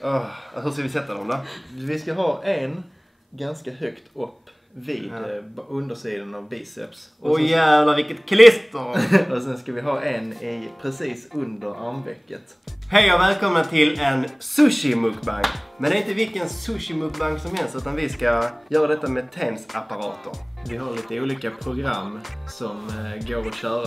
Oh, hur ska vi sätta dem då? Vi ska ha en ganska högt upp vid Ja. eh, undersidan av biceps. Åh Och, sen, jävlar vilket klister! och sen ska vi ha en i precis under armvecket. Hej och välkomna till en sushi mukbang. Men det är inte vilken sushi mukbang som helst utan vi ska göra detta med TENS-apparater. Vi har lite olika program som eh, går att köra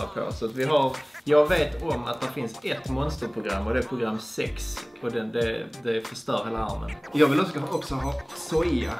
på. Så att vi har, jag vet om att det finns ett monsterprogram och det är program 6. Och det, det, det förstör hela armen. Jag vill också, också ha soja.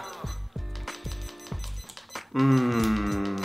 Mm.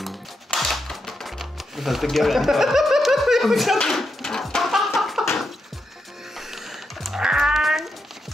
Det går inte.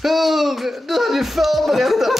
Hur? Du hade ju förberett det!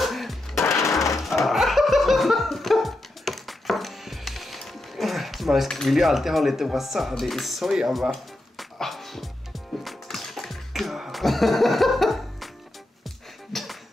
Man vill ju alltid ha lite wasabi i sojan va?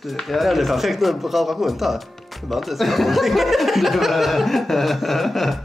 Du, ja, det är perfekt nu röra runt här. Det var inte ens.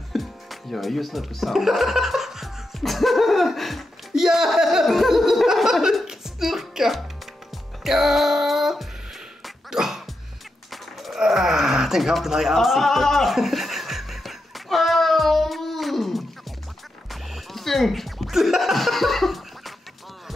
Jag är just nu på samma. Jävlar! Styrka! Ah! Ah, tänk att jag haft den här i ansiktet.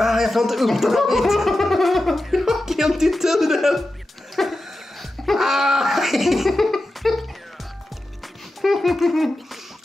Ah, jag får inte upp den här biten. Jag har klämt i tunneln. Aj!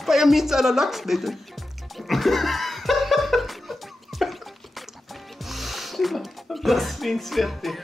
Fan, jag missade hela laxbiten. Jag är svinsvettig.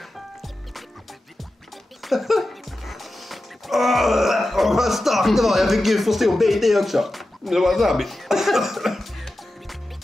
Åh, vad starkt det var. Jag fick ju för stor bit i också. Det var wasabi.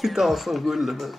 Vi tar en sån rulle nu.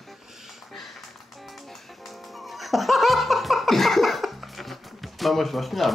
Man måste vara snabb.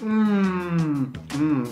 Mm. Mm.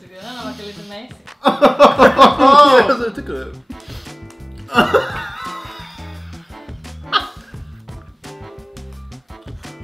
Tycker du den verkar lite mesig? Alltså, tycker du?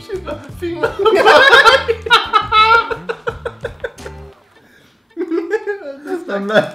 Shit, fingrarna! Nästan med.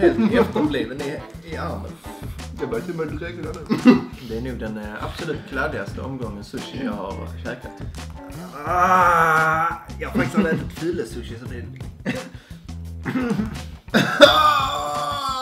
Helt efterbliven i, i armen. Jag börjar till och med regna nu. Det är nog den eh, absolut kladdigaste omgången sushi jag har käkat. Ah, jag har faktiskt aldrig ätit fyllesushi så det är...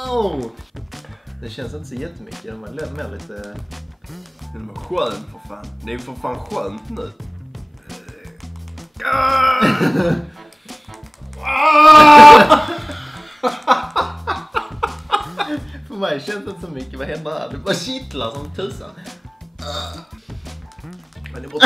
Au! Det känns inte så jättemycket. Den var mer lite... Den var skön för fan. Det är för fan skönt nu. Ah! Ah! Mig känns inte så mycket. Vad händer här? Det bara kittlar som tusan. Men det var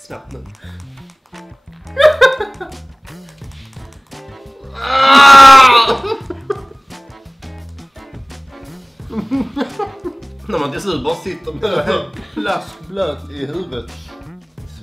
Snabbt nu. När man till slut bara sitter med Jag är helt plask blöt i huvudet.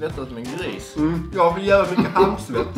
Svettas som en gris. Mm, jag har för jävla mycket handsvett.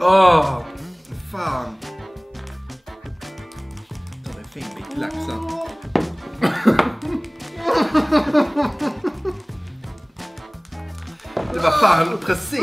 Åh, fan. Det är en fin bit lax här. Det var fan precis.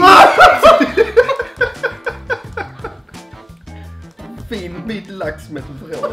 fin bit lax med ett vrål.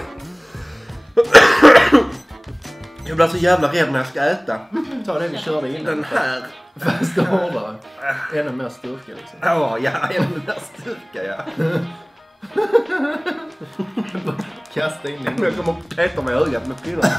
blir så jävla rädd när jag ska äta. Ta det vi körde innan. Den här. Fast hårdare. Ännu mer styrka liksom. Ja, ja, ännu mer styrka ja. Kasta in i Men jag kommer att peta mig i ögat med pinnar.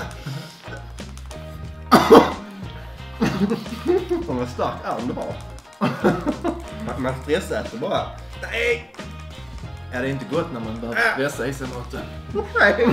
Fan vad stark arm du har. Man- Man stressäter bara. Nej! Ja, det är inte gott när man behöver stressa i sig maten. Nej!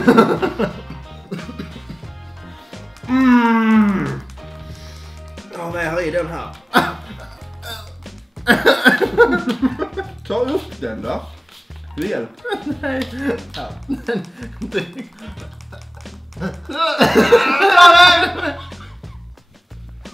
Mm. Ja, vad är i den här? Ta upp den då. Du. Nej. Ja.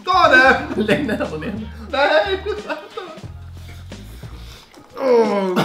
Ta det! Lägg ner den igen. Nej! Åh.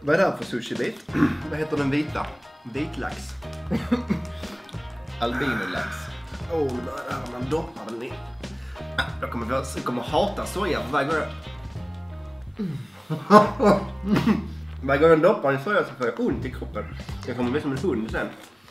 Vad är det här för sushibit? Vad heter den vita? Vitlax. Albinolax. Åh, oh, man doppar den i. Jag kommer, jag kommer hata soja för varje gång jag... varje gång jag doppar i soja så får jag ont i kroppen. Jag kommer bli som en hund sen.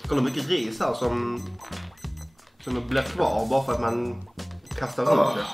Kolla hur mycket ris här som, som blir kvar bara för att man kastar runt det.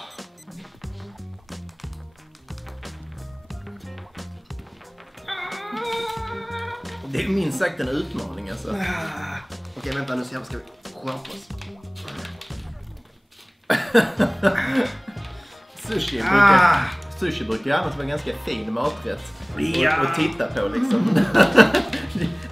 Det är minst sagt en utmaning alltså. Okej, vänta nu ska vi skärpa oss. Sushi Ah. brukar, sushi brukar ju annars vara en ganska fin maträtt. Ja. Titta på liksom.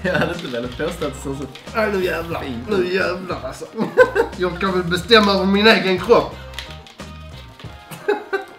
jag hade inte velat påstå att det såg så... Nej, nu jävlar. Nu jävlar alltså. Jag ska väl bestämma över min egen kropp.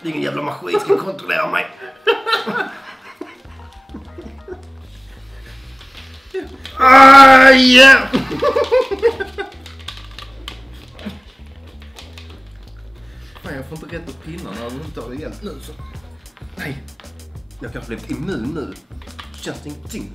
Ingen jävla maskin ska kontrollera mig. Aj! Fan, får inte rätt på pinnarna överhuvudtaget igen. Nu så. Nej. Jag kanske blivit immun nu. Känns det ingenting?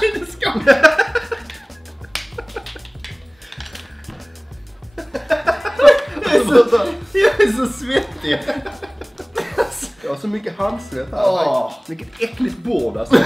Nej, det ska så, jag är så svettig. Jag har så mycket handsvett här. Åh. Vilket äckligt bord alltså.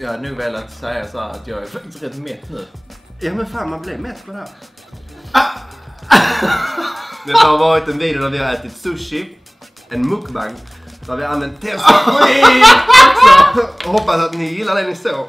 Jag hade nog velat säga så här att jag är faktiskt rätt mätt nu. Ja men fan man blir mätt på det här. Det har varit en video där vi har ätit sushi, en mukbang, där vi har använt testmaskin också. Och hoppas att ni gillar det ni såg.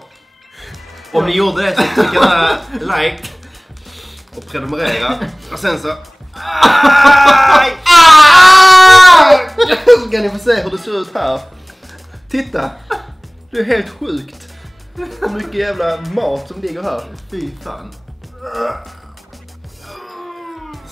Om ni gjorde det så tryck gärna like och prenumerera. Och sen så... Så ska ni få se hur det ser ut här. Titta! Det är helt sjukt. Hur mycket jävla mat som ligger här. Fy fan.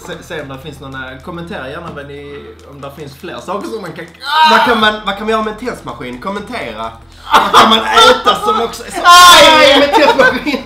Se, se om det finns några... Kommentera gärna vad ni, om det finns fler saker som man kan... Vad kan man, vad kan man göra med en testmaskin? Kommentera. Vad kan man äta som också är så aj med testmaskin?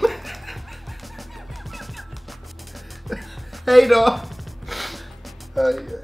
Hej då! Aj, aj.